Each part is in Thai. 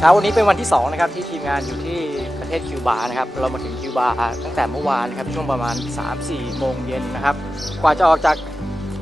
เช้าวันนี้เป็นวันที่2นะครับที่ทีมงานอยู่ที่ประเทศคิวบานะครับเรามาถึงคิวบาตั้งแต่เมื่อวานครับช่วงประมาณ 3-4 โมงเย็นนะครับ กว่าจะออกจาก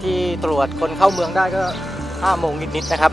ที่ตรวจคนเข้าเมืองได้ก็ 5 โมงนิดๆนะครับ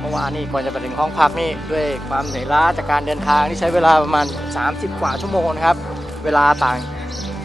เมื่อวานนี่ก่อนจะไปถึงห้องพักนี่ด้วยความเหนื่อยล้าจากการเดินทางที่ใช้เวลาประมาณ 30 กว่าชั่วโมงนะครับเวลาต่าง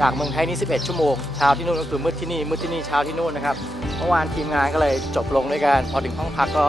จากเมืองไทยนี่ 11 ชั่วโมง เช้าที่นู่นก็คือมืดที่นี่มืดที่นี่เช้าที่นู่นนะครับ เมื่อวานทีมงานก็เลยจบลงด้วยกัน พอถึงห้องพักก็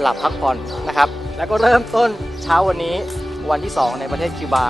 หลับพักผ่อนนะครับ แล้วก็เริ่มต้นเช้าวันนี้วันที่ 2 ในประเทศคิวบา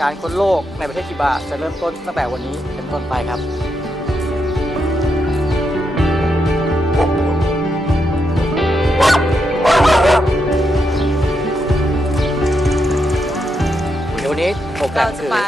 การค้นโลกในประเทศคิวบาจะเริ่มต้นตั้งแต่วันนี้เป็นต้นไปครับเดี๋ยววันนี้โปรแกรเรามจะคือไป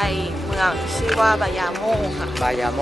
เมืองชื่อว่าบายาโมค่ะ บายาโม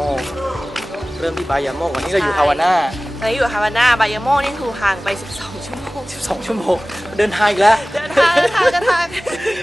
เริ่มที่บายาโมก่อนนี่เราอยู่ฮาวาน่า ตอนนี้อยู่ฮาวาน่าบายาโมนี่ถูกห่างไป 12 ชั่วโมง 12 ชั่วโมงเดินทางอีกแล้วเดินทางเดินทางเดินทาง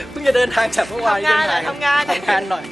เพิ่งจะเดินทางจากเมื่อวานทำงานเดิทำงาน ทำงานหน่อย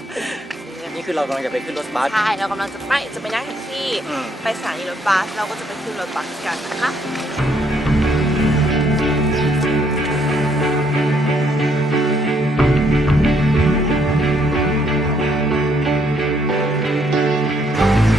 นี่คือเรากำลังจะไปขึ้นรถบัส ใช่ เรากำลังจะไปจะไปนั่งแท็กซี่อืม ไปสถานีรถบัสเราก็จะไปขึ้นรถบัสกันนะคะ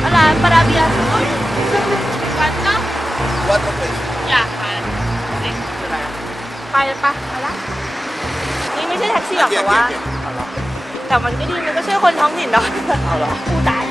อะไรปาราเบียสุดวั ไปเลยปะไปละนี่ไม่ใช่แท็กซี่หรอก Aquí, แต่ aquí, ว่า aquí. เอาเหรอแต่มันก็ดีมันก็ช่วยคนท้องถิ่นเนาะเอาเหรอผู้ตาย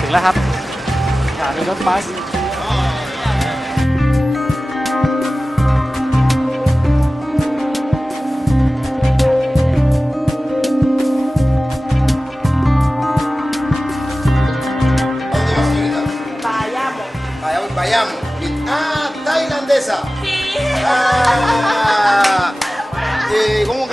ถึงแล้วครับสถานีรถบัส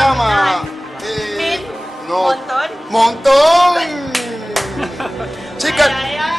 ¿Cómo que te llamas? Eh, Min. no. Montón. Montón. Chicas,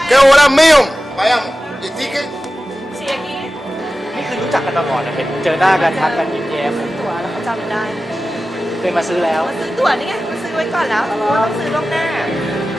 ¿qué hola mío? Vayamos. ¿Y ticket? เสียกี้นี่คือรู้จักกันมาก่อนนะเห็นเจอหน้ากันทักกันยิ้มแย้มตั๋วแล้วเขาจำไม่ได้เคยมาซื้อแล้วมาซื้อตั๋วนี่ไงมาซื้อไว้ก่อนแล้วเพราะว่าต้องซื้อล่วงหน้า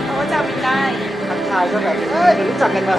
เขาก็จำไม่ได้ทักทายก็แบบเอ้ยเดี๋ยวรู้จักกันมา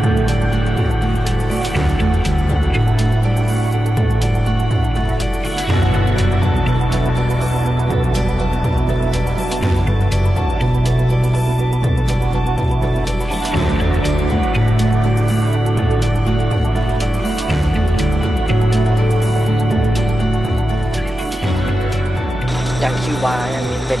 อย่างคิวบายังมีเป็น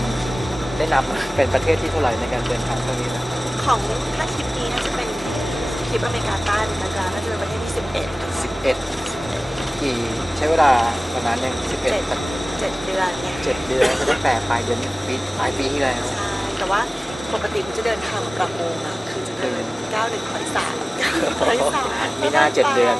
ได้นับเป็นประเทศที่เท่าไหร่ในการเดินทางครั้งนี้นะของถ้าคลิปนี้น่าจะเป็นคลิปอเมริกาใต้เป็นกลางน่าจะเป็นประเทศที่11 11กี่ใช้เวลาประมาณยัง11 7 7เดือนเนี่ยเจ็ดเดือนตั้งแต่ปลายเดือนปีปลายปีที่แล้วใช่แต่ว่าปกติกูจะเดินทางประมงอะคือจะเดินก้าวหนึ่งถอยสามถอยสามมีหน้าเจ็ดเดือน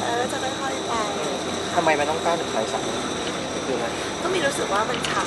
เออจะค่อยๆไปทำไมมันต้องก้าวหนึ่งถอยสามคืออะไร ก็มีรู้สึกว่ามันช้า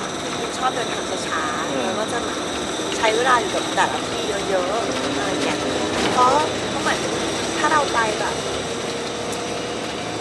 ชอบเดินทางช้าๆแล้วก็จะใช้เวลาอยู่กับแต่ละที่เยอะๆอะไรอย่างเงี้ยเพราะเพราะเหมือนถ้าเราไปแบบ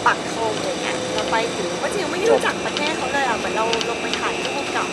ปักธงอะไรเงี้ยเราไปถึงก็จริงไม่รู้จักประเทศเขาเลยอะเหมือนเราลงไปถ่ายรูปกับ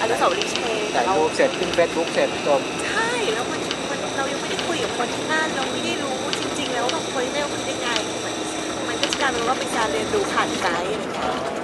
อนุสาวรีย์เชนถ่ายเรารูปเสร็จขึ้นเฟซบุ๊กเสร็จจบใช่แล้วมันมันเรายังไม่ได้คุยกับคนที่นั่นเราไม่ได้รู้จริง ๆ แล้วว่าแบบคนที่นั่นเขาคิดยังไงมันมันก็จะกลายเป็นว่าเป็นการเรียนรู้ผ่านไกด์อะไรเงี้ย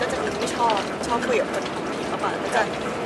ก็จะไม่ชอบชอบคุยกับคนท้องถิ่นมากกว่าก็จะ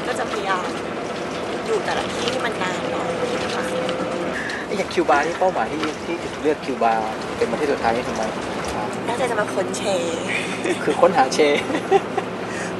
ก็จะพยายามอยู่แต่ละที่ให้มันนานหน่อยนะคะไอ้อย่างคิวบานี่เป้าหมายที่ที่เลือกคิวบาเป็นประเทศสุดท้ายนี่ทำไมครับน่าจะจะมาค้นเช คือค้นหาเช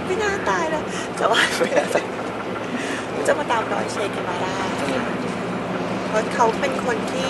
ไม่น่าตายแล้วแต่ว่าจะมาตามรอยเชกันมาได้เพราะเขาเป็นคนที่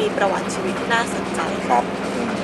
มีประวัติชีวิตที่น่าสนใจครับอืม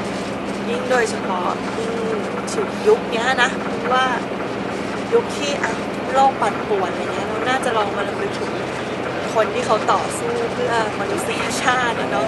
ยิ่งโดยเฉพาะยิ่งชุดยุคเนี้ยนะว่ายุคที่อะโลกปั่นป่วนอะไรเงี้ยเราน่าจะลองมาลำลึกถึงคนที่เขาต่อสู้เพื่อมนุษยชาติเนาะ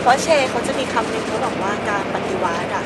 เพราะเชเขาจะมีคำหนึ่งเขาบอกว่าการปฏิวัติอะ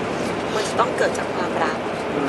มันจะต้องเกิดจากความรัก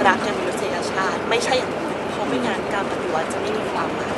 รักในมนุษยชาติ ไม่ใช่อย่างอื่นเพราะไม่งั้นการปฏิวัติจะไม่มีความหมาย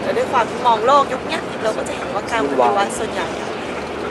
แต่ด้วยความที่มองโลกยุคนี้เราก็จะเห็นว่าการปฏิวัติส่วนใหญ่อ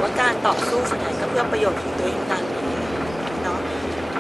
ว่าการต่อสู้ส่วนใหญ่ก็เพื่อประโยชน์ของตัวเองกันเน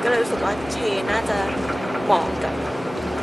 ก็เลยรู้สึกว่าเชน่าจะเหมาะกับ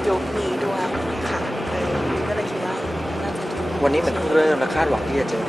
ยุคนี้ด้วยค่ะเออก็เลยคิดว่าน่าจะดีวันนี้เหมือนเพิ่งเริ่มและคาดหวังที่จะเจอ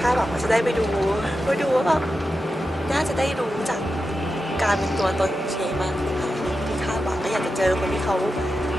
คาดหวังว่าจะได้ไปดูไปดูว่าแบบน่าจะได้รู้จากการเป็นตัวตนของเชมากขึ้นค่ะที่คาดหวังก็อยากจะเจอคนที่เขา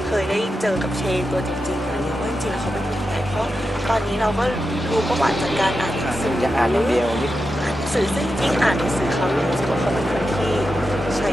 เคยได้เจอกับเชตัวจริงๆอะไรเงี้ยว่าจริงๆแล้วเขาเป็นยังไงเพราะตอนนี้เราก็รู้ประวัติจากการอ่านหนังสือจะอ่านอย่างเดียวนิดอ่านหนังสือซึ่งจริงๆอ่านหนังสือเขารู้สึกว่าเขาเป็นคนที่ใ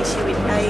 ช้ชีวิตได้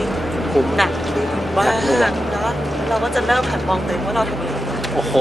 คุ้มหนักดึงมากหนักหน่วงแล้วเราก็จะเริ่มหันมองตัวเองว่าเราทำอะไรบ้างโอ้โห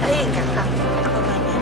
อะไรอย่างเงี้ยค่ะประมาณนั้น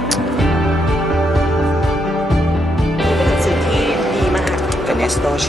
นี่เป็นหนังสือที่ดีมากเอเนสโตเช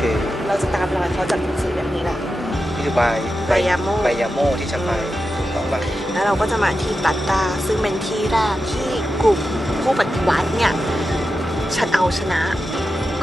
เราจะตามรอยเขาจากหนังสือแบบนี้แหละนี่คือใบใบยาโม่ใบยาโมที่จะไปถูกต้องป่ะแล้วเราก็จะมาที่ตัตตา ซึ่งเป็นที่แรกที่กลุ่มผู้ปฏิวัติเนี่ยชัดเอาชนะ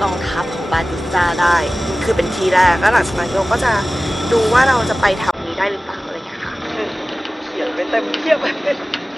กองทัพของบาติสตาได้ คือเป็นที่แรกแล้วหลังจากนั้นเราก็จะดูว่าเราจะไปทำนี้ได้หรือเปล่าอะไรอย่างเงี้ยค่ะเขียนไปเต็มเทียบ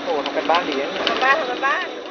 โอ้ทำกันบ้านดีนะเนี่ยบ้านทำบ้าน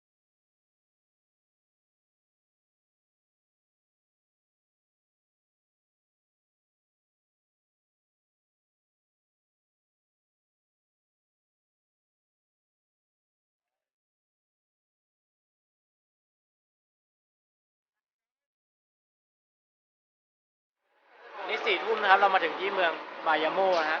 ทุ่มนะครับ เรามาถึงที่เมืองมายาโมนะฮะ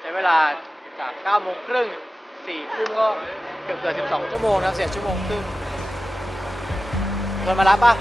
ใช้เวลาจาก9โมงครึ่งสี่ทุ่มก็เกือบเกือบ12 ชั่วโมงนะครับเสียชั่วโมงครึ่งคนมารับป่ะ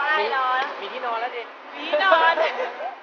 ป้ายรอมีที่นอนแล้วดิพี่นอน